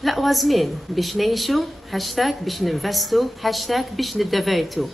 L-aqwa żmien biex ngħixu, hashtag biex ninvestu, hashtag biex niddevertu.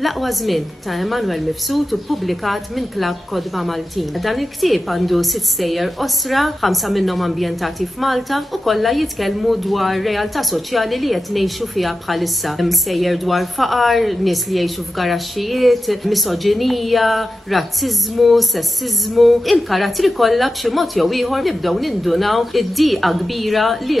L-aqwa żmien ta' Emanuel Mifsud u ppubblikat minn Klabb Kotba Maltin. Dan il-ktieb għandu sitt stejjer qosra, ħamsa minnhom ambjentati f'Malta u kollha jitkellmu dwar realtà soċjali li qed ngħixu fiha bħalissa. Hemm stejjer dwar faqar, nies li jgħixu f'garaxxijiet, misoġinija, razziżmu, sessiżmu, il-karattri kollha b'xi mod jew ieħor nibdew nindunaw id-diqa kbira li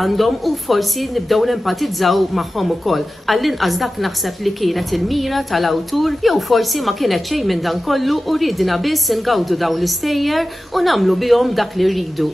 għandhom u forsi nibdew nempatizzaw magħhom ukoll. Għall-inqas dak naħseb li kienet il-mira tal-awtur jew forsi ma kienet xejn minn dan kollu u riedna biss ingawdu dawn l-istejjer u nagħmlu bihom dak li rridu.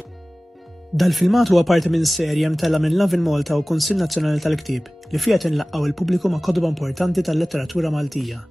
Dal-filmat huwa parti minn serje mtella minn Love in Malta u Kunsill Nazzjonali tal-Ktieb li fiha tinlaqgħu il-pubbliku ma' kotba importanti tal-letteratura Maltija.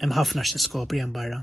Hemm ħafna x'tiskopri hemm barra.